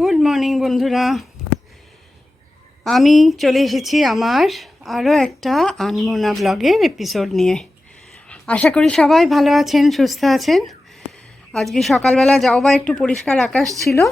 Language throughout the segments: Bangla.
গুড মর্নিং বন্ধুরা। আমি চলে এসেছি আমার আরও একটা আনমোনা ব্লগের এপিসোড নিয়ে। আশা করি সবাই ভালো আছেন, সুস্থ আছেন। আজকে সকালবেলা যাও বা একটু পরিষ্কার আকাশ ছিল।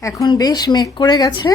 এখন বেশ মেঘ করে গেছে।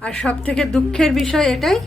আর সব থেকে দুঃখের বিষয় এটাই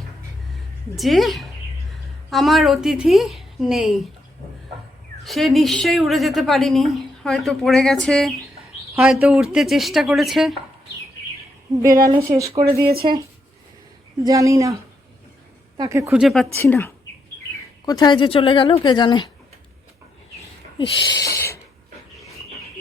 যে আমার অতিথি নেই। সে নিশ্চয়ই উড়ে যেতে পারিনি। হয়তো পড়ে গেছে হয়তো উঠতে চেষ্টা করেছে। বেড়ালে শেষ করে দিয়েছে। জানি না। তাকে খুঁজে পাচ্ছি না। কোথায় যে চলে গেল, কে জানে। ইস।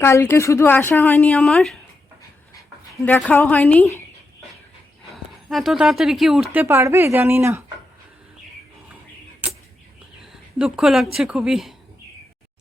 কালকে শুধু আসা হয়নি আমার। দেখাও হয়নি। এত তাড়াতাড়ি কি উঠতে পারবে, জানি না। দুঃখ লাগছে খুবই।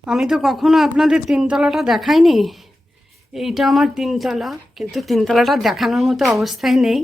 আমি তো কখনো আপনাদের তিনতলাটা দেখাইনি। এইটা আমার তিনতলা, কিন্তু তিনতলাটা দেখানোর মতো অবস্থায় নেই।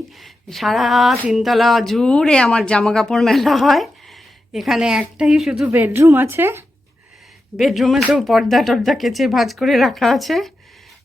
সারা তিনতলা জুড়ে আমার জামা কাপড় মেলা হয়। এখানে একটাই শুধু বেডরুম আছে। বেডরুমে তো পর্দা টর্দা কেচে ভাজ করে রাখা আছে।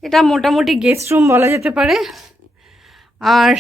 এটা মোটামুটি গেস্ট রুম বলা যেতে পারে। আর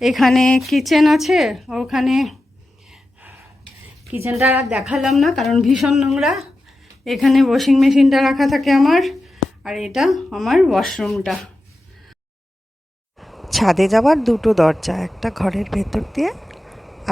এখানে কিচেন আছে। ওখানে কিচেনটা দেখালাম না, কারণ ভীষণ নোংরা। এখানে ওয়াশিং মেশিনটা রাখা থাকে আমার। আর এটা আমার ওয়াশরুমটা ছাদে যাওয়ার দুটো দরজা, একটা ঘরের ভেতর দিয়ে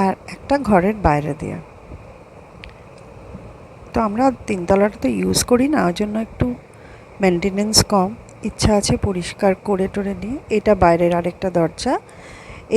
আর একটা ঘরের বাইরে দিয়ে। তো আমরা তিনতলাটা তো ইউজ করি না, ওই জন্য একটু মেনটেনেন্স কম। ইচ্ছা আছে পরিষ্কার করে টরে নিয়ে। এটা বাইরের আরেকটা দরজা।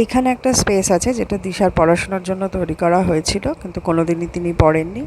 এইখানে একটা স্পেস আছে যেটা দিশার পড়াশোনার জন্য তৈরি করা হয়েছিল, কিন্তু কোনো দিনই তিনি পড়েননি।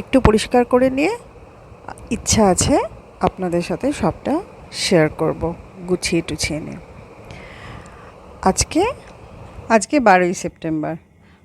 একটু পরিষ্কার করে নিয়ে, ইচ্ছা আছে আপনাদের সাথে সবটা শেয়ার করব, গুছিয়ে টুছিয়ে নিয়ে। আজকে আজকে বারোই সেপ্টেম্বর।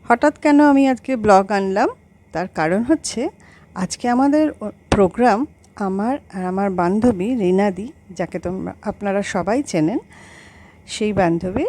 হঠাৎ কেন আমি আজকে ব্লগ আনলাম? তার কারণ হচ্ছে, আজকে আমাদের প্রোগ্রাম আমার আর আমার বান্ধবী রিনাদি যাকে তোমরা, আপনারা সবাই চেনেন, সেই বান্ধবী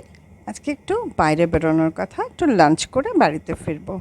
আজকে একটু বাইরে বেরোনোর কথা, একটু লাঞ্চ করে বাড়িতে ফিরবো।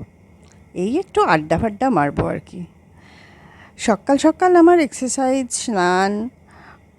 এই একটু আড্ডা ফাড্ডা মারবো আর কি। সকাল সকাল আমার এক্সারসাইজ স্নান,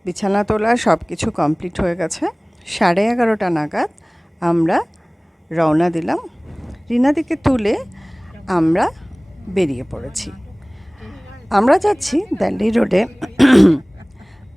বিছানা তোলা সব কিছু কমপ্লিট হয়ে গেছে। সাড়ে এগারোটা নাগাদ আমরা রওনা দিলাম। রিনাদিকে তুলে আমরা বেরিয়ে পড়েছি। আমরা যাচ্ছি দিল্লি রোডে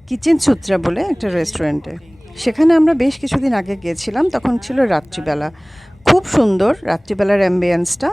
কিচেন সূত্রা বলে একটা রেস্টুরেন্টে সেখানে আমরা বেশ কিছুদিন আগে গিয়েছিলাম, তখন ছিল রাত্রিবেলা। খুব সুন্দর রাত্রিবেলার অ্যাম্বিয়েন্সটা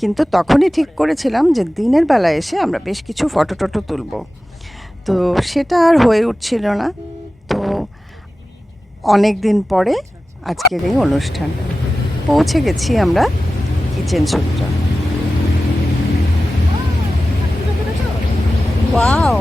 কিন্তু তখনই ঠিক করেছিলাম যে দিনের বেলা এসে আমরা বেশ কিছু ফটো টটো তুলব। তো সেটা আর হয়ে উঠছিল না। তো অনেক দিন পরে আজকের এই অনুষ্ঠান পৌঁছে গেছি আমরা কিচেন সূত্রা। ওয়াও!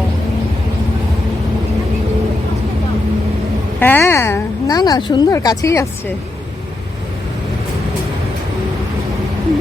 হ্যাঁ না না, সুন্দর, কাছেই আসছে।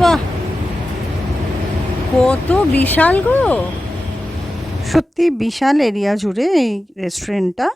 বাহ! কত বিশাল গো। সত্যি বিশাল এরিয়া জুড়ে এই রেস্টুরেন্টটা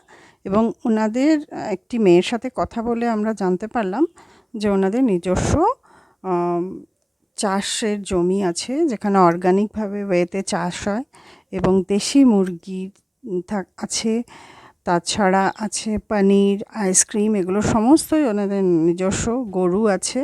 এবং ওনাদের, একটি মেয়ের সাথে কথা বলে আমরা জানতে পারলাম যে ওনাদের নিজস্ব চাষের জমি আছে যেখানে অর্গানিকভাবে ওয়েতে চাষ হয় এবং দেশি মুরগি থাক, আছে, তাছাড়া আছে পনির আইসক্রিম এগুলো সমস্তই ওনাদের নিজস্ব গরু আছে।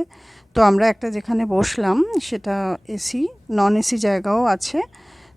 তো আমরা একটা যেখানে বসলাম, সেটা এসি নন এসি জায়গাও আছে।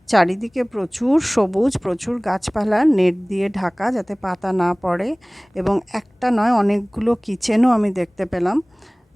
চারিদিকে প্রচুর সবুজ, প্রচুর গাছপালা, নেট দিয়ে ঢাকা যাতে পাতা না পড়ে এবং একটা নয়, অনেকগুলো কিচেনও আমি দেখতে পেলাম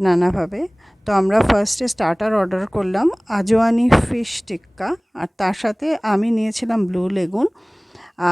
নানাভাবে। তো আমরা ফার্স্টে স্টার্টার অর্ডার করলাম, আজওয়ানি ফিশ টিক্কা আর তার সাথে আমি নিয়েছিলাম ব্লু লেগুন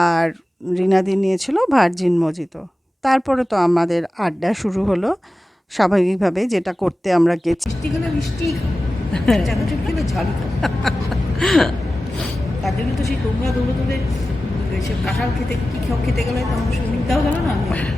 আর রিনাদি নিয়েছিল ভার্জিন মজিতো তারপরে তো আমাদের আড্ডা শুরু হলো। স্বাভাবিকভাবে যেটা করতে আমরা গেছি। মিষ্টি গেলে মিষ্টি খেলে ঝাল তার জন্য তো সেই তোমরা দৌড়ে দৌড়ে সে কাঁঠাল খেতে কি খাও খেতে গেলে তখন গেল না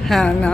হ্যাঁ না।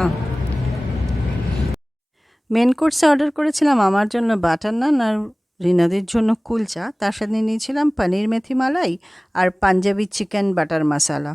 মেন কোর্সে অর্ডার করেছিলাম আমার জন্য বাটার নান আর রিনাদের জন্য কুলচা। তার সাথে নিয়েছিলাম পনির মেথি মালাই আর পাঞ্জাবি চিকেন বাটার মশালা।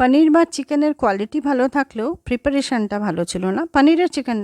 পনির বা চিকেনের কোয়ালিটি ভালো থাকলেও প্রিপারেশনটা ভালো ছিল না। পনিরের চিকেন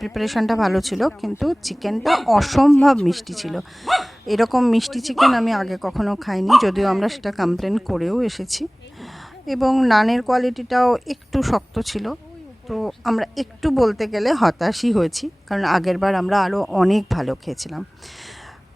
প্রিপারেশনটা ভালো ছিল, কিন্তু চিকেনটা অসম্ভব মিষ্টি ছিল। এরকম মিষ্টি চিকেন আমি আগে কখনো খাইনি, যদিও আমরা সেটা কমপ্লেন করেও এসেছি। এবং নানের কোয়ালিটিটাও একটু শক্ত ছিল। তো আমরা একটু বলতে গেলে হতাশই হয়েছি, কারণ আগেরবার আমরা আরও অনেক ভালো খেয়েছিলাম।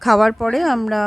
খাওয়ার পরে আমরা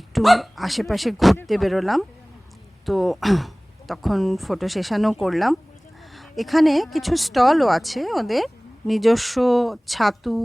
একটু আশেপাশে ঘুরতে বেরোলাম। তো তখন ফটো সেশনও করলাম। এখানে কিছু স্টলও আছে ওদের। নিজস্ব ছাতু,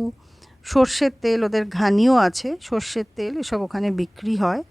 সর্ষের তেল ওদের ঘানিও আছে। সর্ষের তেল এসব ওখানে বিক্রি হয়।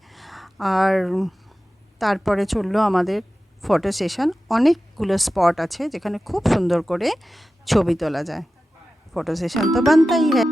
আর তারপরে চলল আমাদের ফটো সেশন অনেকগুলো স্পট আছে যেখানে খুব সুন্দর করে ছবি তোলা যায়। ফটো সেশন তো বানতাই হ্যাঁ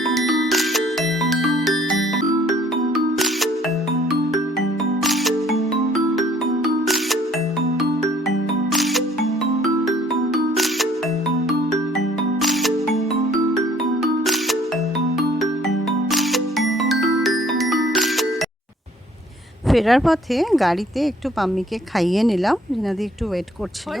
ফেরার পথে গাড়িতে একটু পাম্মিকে খাইয়ে নিলাম। রিনাদি একটু ওয়েট করছিল।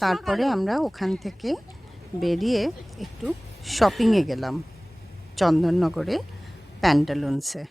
তারপরে আমরা ওখান থেকে বেরিয়ে একটু শপিংয়ে গেলাম চন্দননগরে প্যান্টালুন্সে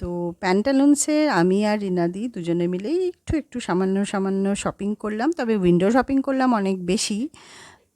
তো প্যান্টালুন্সে আমি আর রিনাদি দুজনে মিলেই একটু একটু সামান্য সামান্য শপিং করলাম। তবে উইন্ডো শপিং করলাম অনেক বেশি।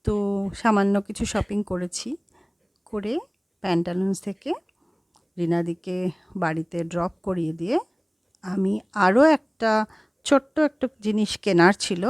তো সামান্য কিছু শপিং করেছি। করে প্যান্টালুন্স থেকে রিনাদিকে বাড়িতে ড্রপ করিয়ে দিয়ে আমি আরও একটা ছোট্ট একটা জিনিস কেনার ছিল,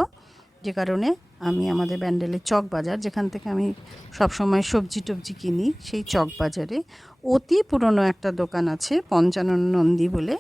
যে কারণে আমি আমাদের ব্যান্ডেলের চক বাজার, যেখান থেকে আমি সবসময় সবজি টবজি কিনি, সেই চক বাজারে। অতি পুরনো একটা দোকান আছে, পঞ্চানন নন্দী বলে।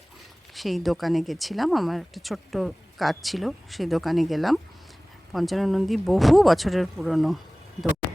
সেই দোকানে গেছিলাম, আমার একটা ছোট্ট কাজ ছিল, সেই দোকানে গেলাম। পঞ্চানন নন্দী বহু বছরের পুরনো দোকান।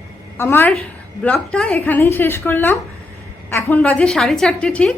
আমার ব্লগটা এখানেই শেষ করলাম। এখন বাজে সাড়ে চারটে ঠিক।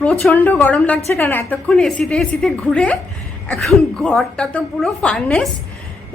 প্রচণ্ড গরম লাগছে, কারণ এতক্ষণ এসিতে এসিতে ঘুরে এখন ঘরটা তো পুরো ফার্নেস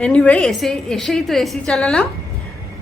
এনিওয়ে এসে, এসেই তো এসি চালালাম।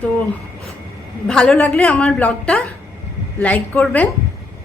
তো ভালো লাগলে আমার ব্লগটা লাইক করবেন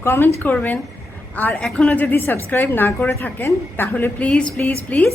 কমেন্ট করবেন। আর এখনও যদি সাবস্ক্রাইব না করে থাকেন, তাহলে প্লিজ প্লিজ প্লিজ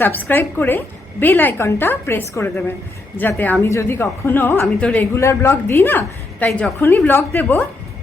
সাবস্ক্রাইব করে বেল আইকনটা প্রেস করে দেবেন। যাতে আমি যদি কখনো, আমি তো রেগুলার ব্লগ দিই না, তাই যখনই ব্লগ দেব,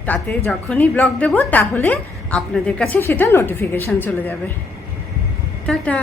তাতে যখনই ব্লগ দেব, তাহলে আপনাদের কাছে সেটা নোটিফিকেশান চলে যাবে। টাটা।